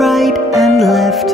right and left.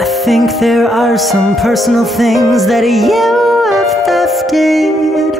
I think there are some personal things that you have thefted.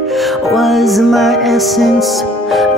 Was my essence,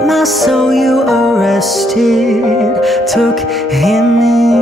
my soul you arrested? Took him in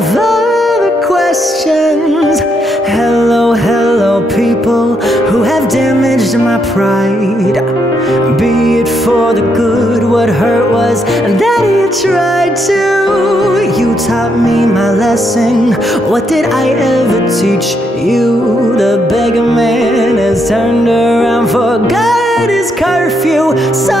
damaged my pride. Be it for the good, what hurt was that you tried to. You taught me my lesson. What did I ever teach you? The beggar man has turned around, forgot his curfew. So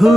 Goodbye,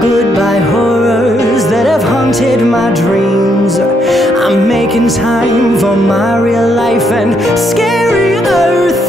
goodbye, horrors that have haunted my dreams. I'm making time for my real life and scarier things.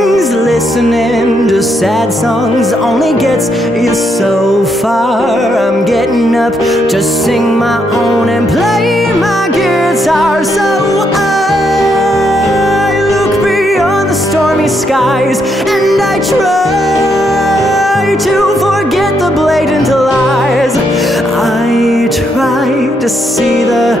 Listening to sad songs only gets you so far. I'm getting up to sing my own and play my guitar. So I look beyond the stormy skies and I try to forget the blatant lies. I try to see the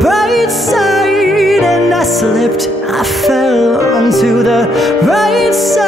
bright side and I slipped. I fell onto the right side.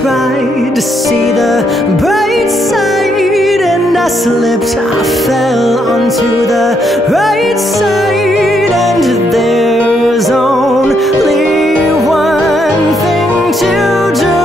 Tried to see the bright side and I slipped. I fell onto the right side, and there's only one thing to do.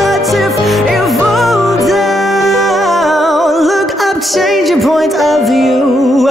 That's if you fall down. Look up, change your point of view.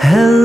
Hello,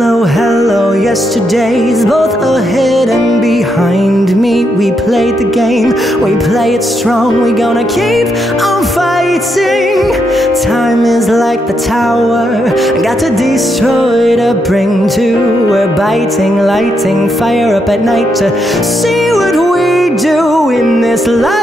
yesterday's both ahead and behind me. We played the game, we play it strong. We gonna keep on fighting. Time is like the tower, I got to destroy to bring to. We're biting, lighting fire up at night to see what we do in this life